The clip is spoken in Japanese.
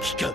気か